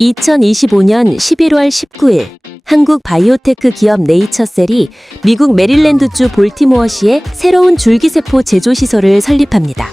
2025년 11월 19일 한국 바이오테크 기업 네이처셀이 미국 메릴랜드주 볼티모어시에 새로운 줄기세포 제조 시설을 설립합니다.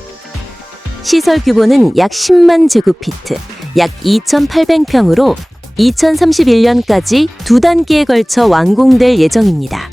시설 규모는 약 10만 제곱피트, 약 2,800평으로 2031년까지 두 단계에 걸쳐 완공될 예정입니다.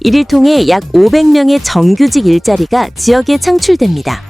이를 통해 약 500명의 정규직 일자리가 지역에 창출됩니다.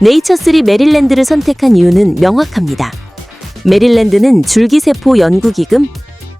네이처3 메릴랜드를 선택한 이유는 명확합니다. 메릴랜드는 줄기세포 연구기금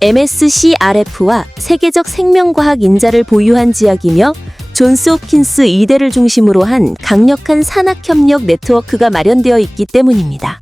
MSCRF와 세계적 생명과학 인자를 보유한 지역이며 존스 홉킨스 의대를 중심으로 한 강력한 산학협력 네트워크가 마련되어 있기 때문입니다.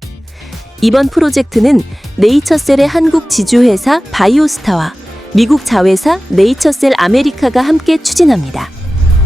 이번 프로젝트는 네이처셀의 한국 지주회사 바이오스타와 미국 자회사 네이처셀 아메리카가 함께 추진합니다.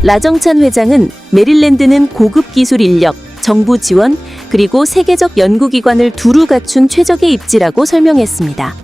라정찬 회장은 메릴랜드는 고급 기술 인력, 정부 지원, 그리고 세계적 연구기관을 두루 갖춘 최적의 입지라고 설명했습니다.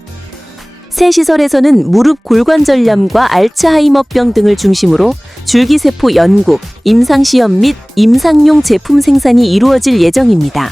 새 시설에서는 무릎 골관 전염과 알츠하이머병 등을 중심으로 줄기세포 연구, 임상시험 및 임상용 제품 생산이 이루어질 예정입니다.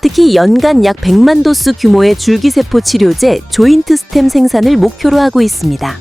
특히 연간 약 100만 도수 규모의 줄기세포 치료제 조인트 스템 생산을 목표로 하고 있습니다.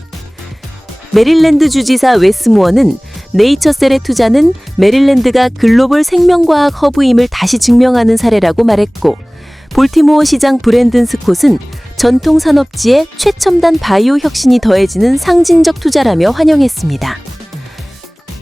메릴랜드 주지사 웨스무어는 네이처셀의 투자는 메릴랜드가 글로벌 생명과학 허브임을 다시 증명하는 사례라고 말했고 볼티모어 시장 브랜든 스콧은 전통 산업지에 최첨단 바이오 혁신이 더해지는 상징적 투자라며 환영했습니다.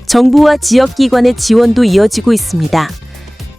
정부와 지역 기관의 지원도 이어지고 있습니다.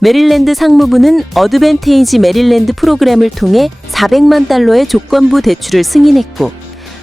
메릴랜드 상무부는 어드밴테이지 메릴랜드 프로그램을 통해 400만 달러의 조건부 대출을 승인했고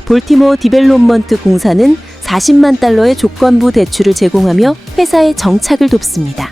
볼티모어 디벨롭먼트 공사는 40만 달러의 조건부 대출을 제공하며 회사의 정착을 돕습니다.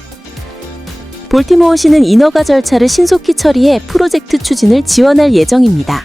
볼티모어시는 인허가 절차를 신속히 처리해 프로젝트 추진을 지원할 예정입니다.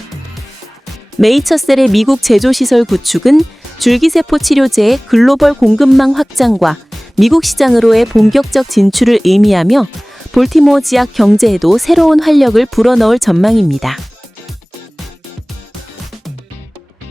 메이처셀의 미국 제조시설 구축은 줄기세포 치료제의 글로벌 공급망 확장과 미국 시장으로의 본격적 진출을 의미하며 볼티모어 지역 경제에도 새로운 활력을 불어넣을 전망입니다.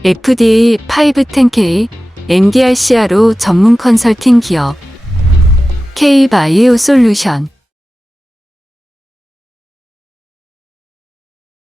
FDA 510K MDR CRO 전문 컨설팅 기업 K-바이오 솔루션